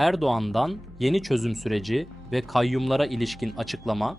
Erdoğan'dan yeni çözüm süreci ve kayyumlara ilişkin açıklama,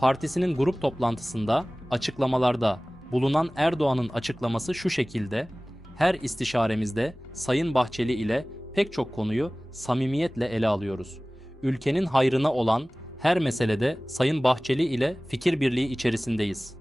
partisinin grup toplantısında açıklamalarda bulunan Erdoğan'ın açıklaması şu şekilde, her istişaremizde Sayın Bahçeli ile pek çok konuyu samimiyetle ele alıyoruz. Ülkenin hayrına olan her meselede Sayın Bahçeli ile fikir birliği içerisindeyiz.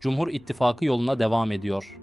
Cumhur İttifakı yoluna devam ediyor.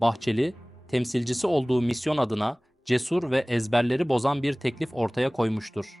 Bahçeli, temsilcisi olduğu misyon adına cesur ve ezberleri bozan bir teklif ortaya koymuştur.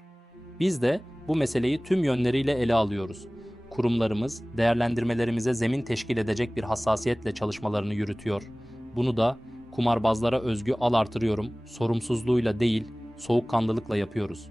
Biz de bu meseleyi tüm yönleriyle ele alıyoruz. Kurumlarımız değerlendirmelerimize zemin teşkil edecek bir hassasiyetle çalışmalarını yürütüyor. Bunu da kumarbazlara özgü al artırıyorum, sorumsuzluğuyla değil, soğukkanlılıkla yapıyoruz.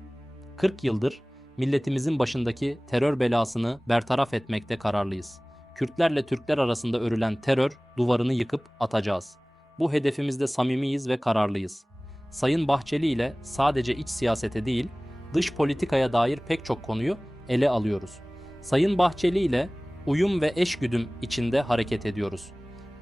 40 yıldır milletimizin başındaki terör belasını bertaraf etmekte kararlıyız. Kürtlerle Türkler arasında örülen terör duvarını yıkıp atacağız. Bu hedefimizde samimiyiz ve kararlıyız. Sayın Bahçeli ile sadece iç siyasete değil, dış politikaya dair pek çok konuyu ele alıyoruz. Sayın Bahçeli ile uyum ve eşgüdüm içinde hareket ediyoruz.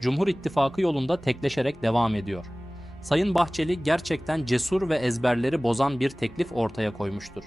Cumhur İttifakı yolunda tekleşerek devam ediyor. Sayın Bahçeli gerçekten cesur ve ezberleri bozan bir teklif ortaya koymuştur.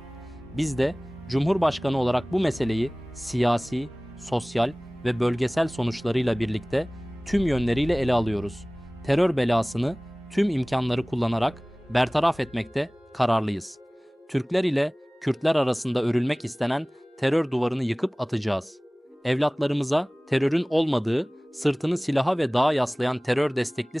Biz de Cumhurbaşkanı olarak bu meseleyi siyasi, sosyal ve bölgesel sonuçlarıyla birlikte tüm yönleriyle ele alıyoruz. Terör belasını tüm imkanları kullanarak bertaraf etmekte kararlıyız. Türkler ile Kürtler arasında örülmek istenen terör duvarını yıkıp atacağız. Evlatlarımıza terörün olmadığı, sırtını silaha ve dağa yaslayan terör destekli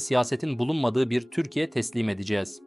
siyasetin bulunmadığı bir Türkiye teslim edeceğiz.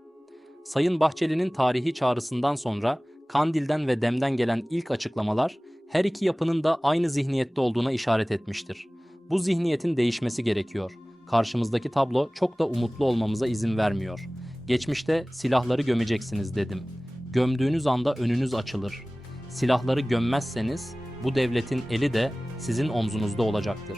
Sayın Bahçeli'nin tarihi çağrısından sonra Kandil'den ve Dem'den gelen ilk açıklamalar her iki yapının da aynı zihniyette olduğuna işaret etmiştir. Bu zihniyetin değişmesi gerekiyor. Karşımızdaki tablo çok da umutlu olmamıza izin vermiyor. Geçmişte silahları gömeceksiniz dedim. Gömdüğünüz anda önünüz açılır. Silahları gömmezseniz bu devletin eli de sizin omzunuzda olacaktır.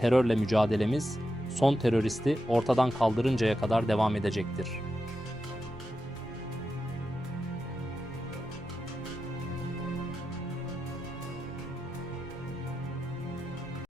Terörle mücadelemiz son teröristi ortadan kaldırıncaya kadar devam edecektir.